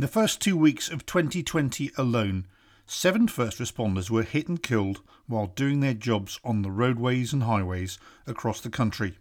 In the first two weeks of 2020 alone, seven first responders were hit and killed while doing their jobs on the roadways and highways across the country.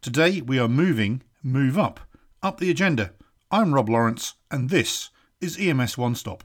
Today we are moving, move up, up the agenda. I'm Rob Lawrence, and this is EMS One Stop.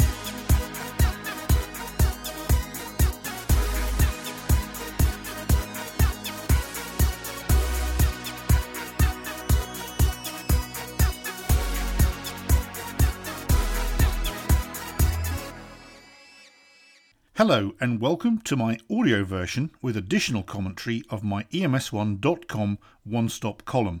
Hello, and welcome to my audio version with additional commentary of my EMS1.com one stop column.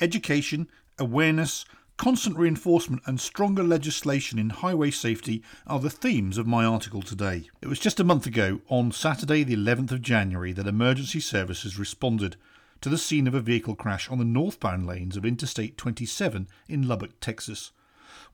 Education, awareness, constant reinforcement, and stronger legislation in highway safety are the themes of my article today. It was just a month ago, on Saturday, the 11th of January, that emergency services responded to the scene of a vehicle crash on the northbound lanes of Interstate 27 in Lubbock, Texas.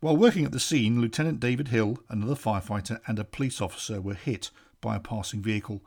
While working at the scene, Lieutenant David Hill, another firefighter, and a police officer were hit by a passing vehicle.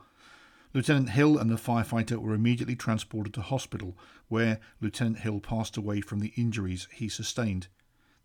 Lieutenant Hill and the firefighter were immediately transported to hospital, where Lieutenant Hill passed away from the injuries he sustained.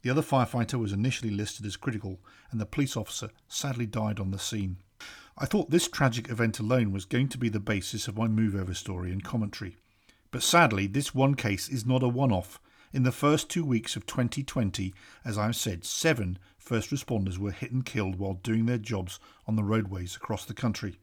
The other firefighter was initially listed as critical, and the police officer sadly died on the scene. I thought this tragic event alone was going to be the basis of my move over story and commentary. But sadly, this one case is not a one off. In the first two weeks of 2020, as I've said, seven first responders were hit and killed while doing their jobs on the roadways across the country.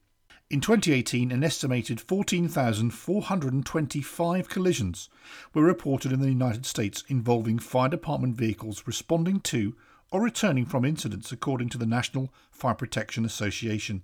In 2018, an estimated 14,425 collisions were reported in the United States involving fire department vehicles responding to or returning from incidents, according to the National Fire Protection Association.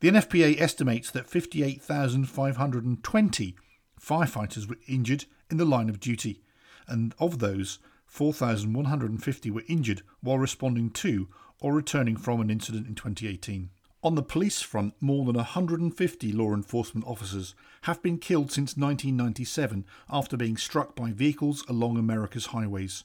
The NFPA estimates that 58,520 firefighters were injured in the line of duty and of those, 4,150 were injured while responding to or returning from an incident in 2018. On the police front, more than 150 law enforcement officers have been killed since 1997 after being struck by vehicles along America's highways.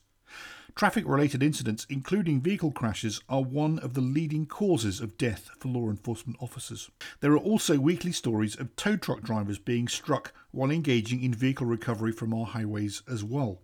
Traffic related incidents, including vehicle crashes, are one of the leading causes of death for law enforcement officers. There are also weekly stories of tow truck drivers being struck while engaging in vehicle recovery from our highways as well.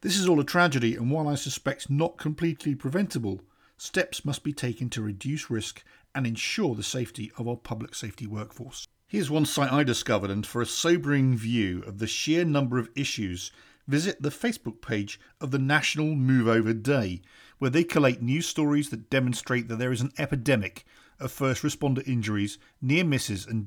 This is all a tragedy, and while I suspect not completely preventable, steps must be taken to reduce risk and ensure the safety of our public safety workforce. Here's one site I discovered, and for a sobering view of the sheer number of issues, visit the Facebook page of the National Move Over Day, where they collate news stories that demonstrate that there is an epidemic of first responder injuries, near misses, and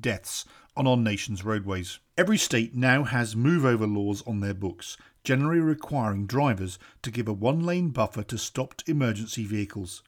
deaths on our nation's roadways. Every state now has move over laws on their books, generally requiring drivers to give a one lane buffer to stopped emergency vehicles.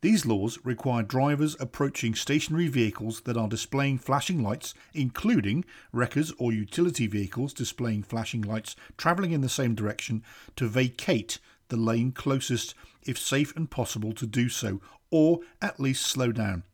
These laws require drivers approaching stationary vehicles that are displaying flashing lights, including wreckers or utility vehicles displaying flashing lights travelling in the same direction, to vacate the lane closest if safe and possible to do so, or at least slow down.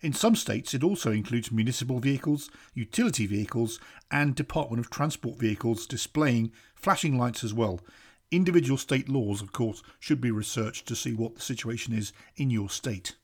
In some states, it also includes municipal vehicles, utility vehicles, and Department of Transport vehicles displaying flashing lights as well. Individual state laws, of course, should be researched to see what the situation is in your state.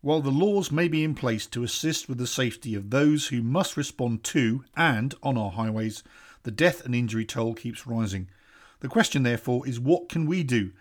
While the laws may be in place to assist with the safety of those who must respond to and on our highways, the death and injury toll keeps rising. The question, therefore, is what can we do?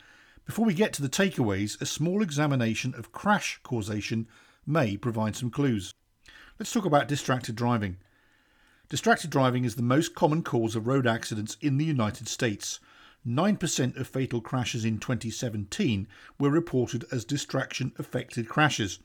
Before we get to the takeaways, a small examination of crash causation may provide some clues. Let's talk about distracted driving. Distracted driving is the most common cause of road accidents in the United States. 9% of fatal crashes in 2017 were reported as distraction affected crashes,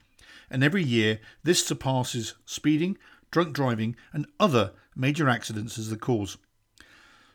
and every year this surpasses speeding, drunk driving, and other major accidents as the cause.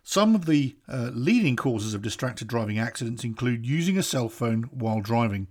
Some of the uh, leading causes of distracted driving accidents include using a cell phone while driving.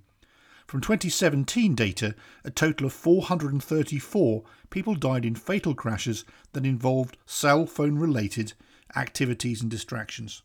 From 2017 data, a total of 434 people died in fatal crashes that involved cell phone related activities and distractions.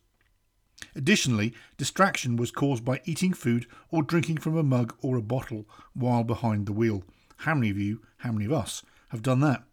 Additionally, distraction was caused by eating food or drinking from a mug or a bottle while behind the wheel. How many of you, how many of us, have done that?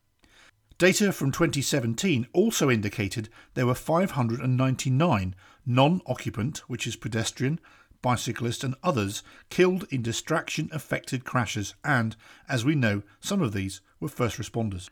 Data from 2017 also indicated there were 599 non occupant, which is pedestrian, bicyclists, and others killed in distraction affected crashes, and, as we know, some of these were first responders.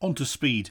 On to speed.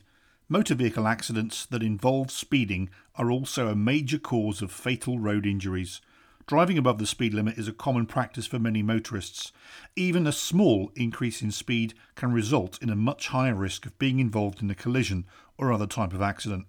Motor vehicle accidents that involve speeding are also a major cause of fatal road injuries. Driving above the speed limit is a common practice for many motorists. Even a small increase in speed can result in a much higher risk of being involved in a collision or other type of accident.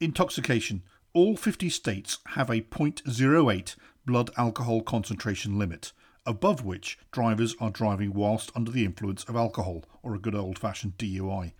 Intoxication. All 50 states have a 0.08 blood alcohol concentration limit, above which drivers are driving whilst under the influence of alcohol or a good old fashioned DUI.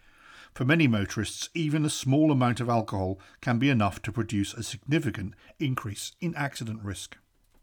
For many motorists, even a small amount of alcohol can be enough to produce a significant increase in accident risk.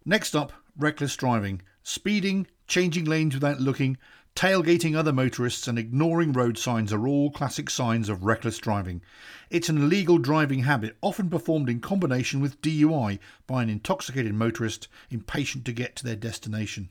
Next up, reckless driving. Speeding, changing lanes without looking, tailgating other motorists, and ignoring road signs are all classic signs of reckless driving. It's an illegal driving habit, often performed in combination with DUI by an intoxicated motorist impatient to get to their destination.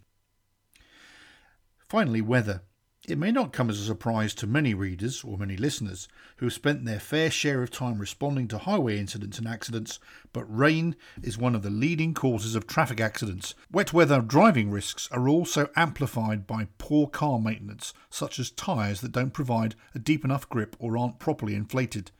Finally, weather. It may not come as a surprise to many readers or many listeners who have spent their fair share of time responding to highway incidents and accidents, but rain is one of the leading causes of traffic accidents. Wet weather driving risks are also amplified by poor car maintenance, such as tyres that don't provide a deep enough grip or aren't properly inflated.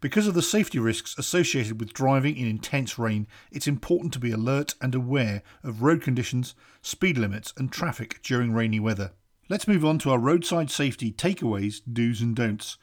Because of the safety risks associated with driving in intense rain, it's important to be alert and aware of road conditions, speed limits, and traffic during rainy weather. Let's move on to our roadside safety takeaways, do's and don'ts.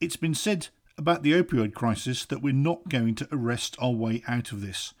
It's been said about the opioid crisis that we're not going to arrest our way out of this.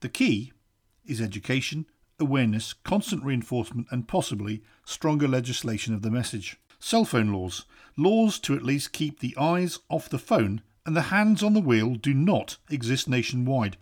The key is education, awareness, constant reinforcement, and possibly stronger legislation of the message. Cell phone laws. Laws to at least keep the eyes off the phone and the hands on the wheel do not exist nationwide.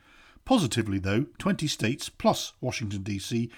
Positively, though, 20 states plus Washington, D.C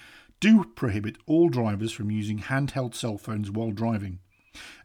do prohibit all drivers from using handheld cell phones while driving.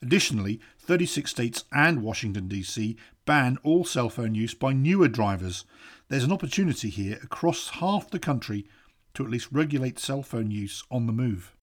Additionally, 36 states and Washington, D.C. ban all cell phone use by newer drivers. There's an opportunity here across half the country to at least regulate cell phone use on the move.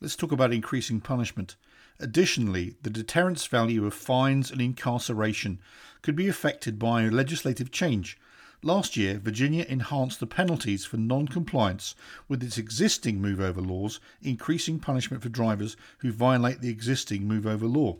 Let's talk about increasing punishment. Additionally, the deterrence value of fines and incarceration could be affected by legislative change Last year, Virginia enhanced the penalties for non compliance with its existing move over laws, increasing punishment for drivers who violate the existing move over law.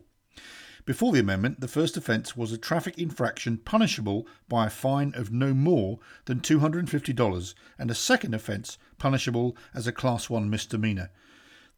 Before the amendment, the first offence was a traffic infraction punishable by a fine of no more than $250 and a second offence punishable as a Class 1 misdemeanour.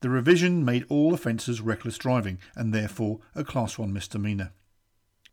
The revision made all offences reckless driving and therefore a Class 1 misdemeanour.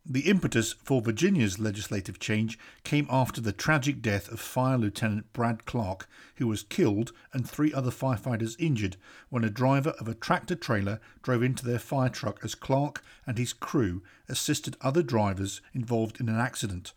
The impetus for Virginia's legislative change came after the tragic death of Fire Lieutenant Brad Clark, who was killed and three other firefighters injured when a driver of a tractor trailer drove into their fire truck as Clark and his crew assisted other drivers involved in an accident.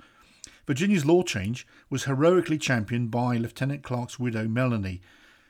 Virginia's law change was heroically championed by Lieutenant Clark's widow Melanie.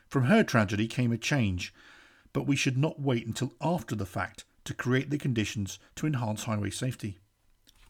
From her tragedy came a change, but we should not wait until after the fact to create the conditions to enhance highway safety.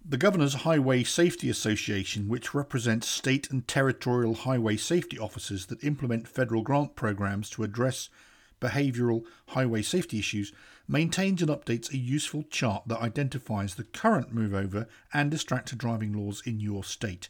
The Governor's Highway Safety Association, which represents state and territorial highway safety officers that implement federal grant programs to address behavioural highway safety issues, maintains and updates a useful chart that identifies the current move over and distracted driving laws in your state.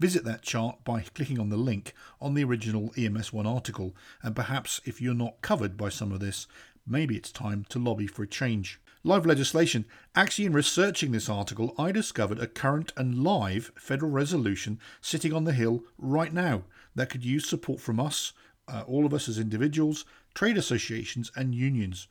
Visit that chart by clicking on the link on the original EMS1 article, and perhaps if you're not covered by some of this, maybe it's time to lobby for a change live legislation. Actually, in researching this article, I discovered a current and live federal resolution sitting on the Hill right now that could use support from us, uh, all of us as individuals, trade associations, and unions.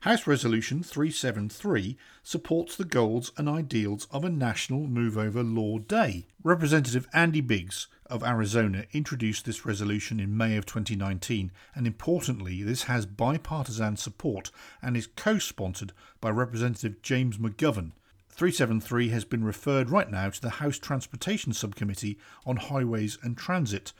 House Resolution 373 supports the goals and ideals of a National Move Over Law Day. Representative Andy Biggs of Arizona introduced this resolution in May of 2019, and importantly, this has bipartisan support and is co sponsored by Representative James McGovern. 373 has been referred right now to the House Transportation Subcommittee on Highways and Transit,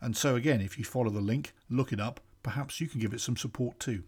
and so again, if you follow the link, look it up, perhaps you can give it some support too.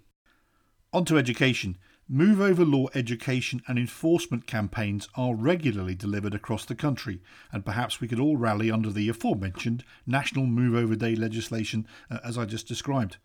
On to education. Move Over Law education and enforcement campaigns are regularly delivered across the country, and perhaps we could all rally under the aforementioned National Move Over Day legislation uh, as I just described.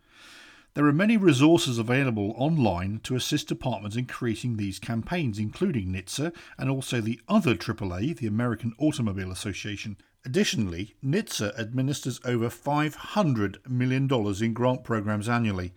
There are many resources available online to assist departments in creating these campaigns, including NHTSA and also the other AAA, the American Automobile Association. Additionally, NHTSA administers over $500 million in grant programs annually.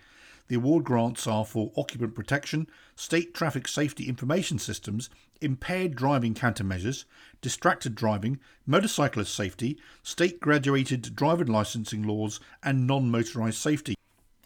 The award grants are for occupant protection, state traffic safety information systems, impaired driving countermeasures, distracted driving, motorcyclist safety, state graduated driver licensing laws, and non motorised safety.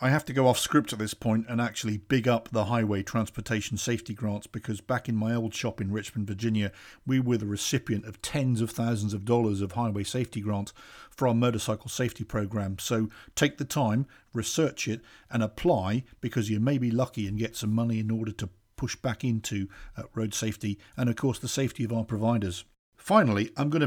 I have to go off script at this point and actually big up the highway transportation safety grants because back in my old shop in Richmond, Virginia, we were the recipient of tens of thousands of dollars of highway safety grants for our motorcycle safety program. So take the time, research it, and apply because you may be lucky and get some money in order to push back into uh, road safety and, of course, the safety of our providers. Finally, I'm going to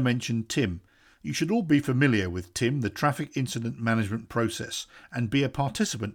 mention TIM. You should all be familiar with TIM, the Traffic Incident Management Process, and be a participant.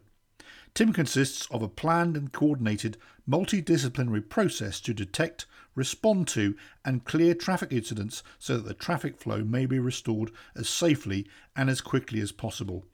TIM consists of a planned and coordinated multidisciplinary process to detect, respond to, and clear traffic incidents so that the traffic flow may be restored as safely and as quickly as possible.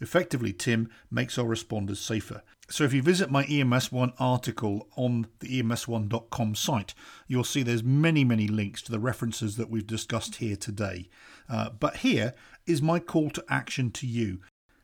Effectively, TIM makes our responders safer. So if you visit my EMS1 article on the ems1.com site, you'll see there's many, many links to the references that we've discussed here today. Uh, but here is my call to action to you.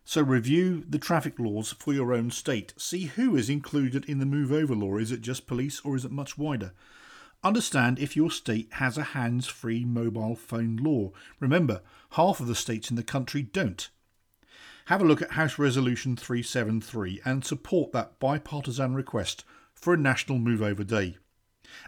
So review the traffic laws for your own state. See who is included in the move over law. Is it just police or is it much wider? Understand if your state has a hands free mobile phone law. Remember, half of the states in the country don't have a look at House Resolution 373 and support that bipartisan request for a national move over day.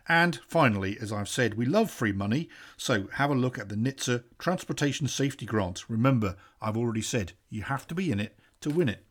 And finally, as I've said, we love free money, so have a look at the NHTSA Transportation Safety Grant. Remember, I've already said you have to be in it to win it.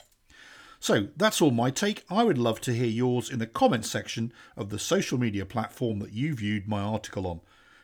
So that's all my take. I would love to hear yours in the comments section of the social media platform that you viewed my article on.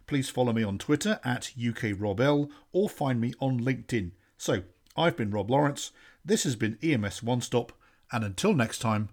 Please follow me on Twitter at UKRobL or find me on LinkedIn. So I've been Rob Lawrence. This has been EMS One Stop, and until next time,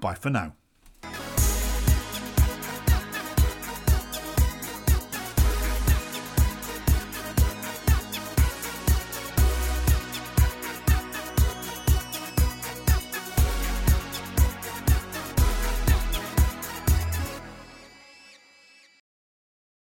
bye for now.